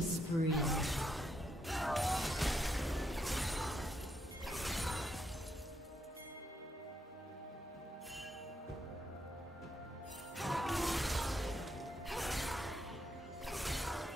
Spree.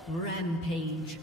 Rampage.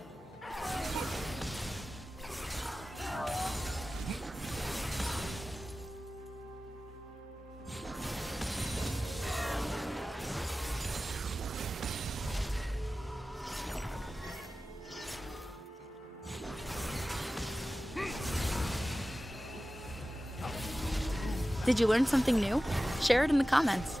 Did you learn something new? Share it in the comments.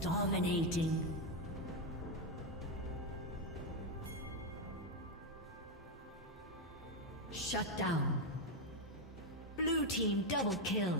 Dominating. Shut down. Blue team double kill.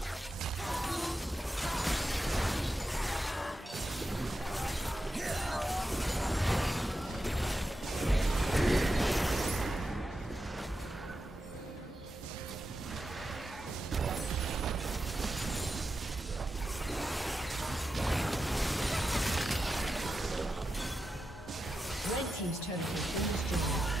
Team's turret has been destroyed.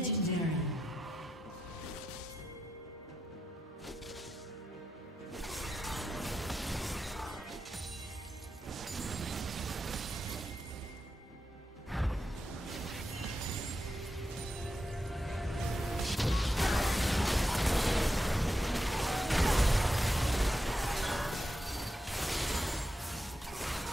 Legendary.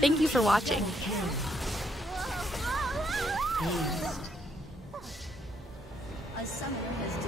Thank you for watching. A summoner has.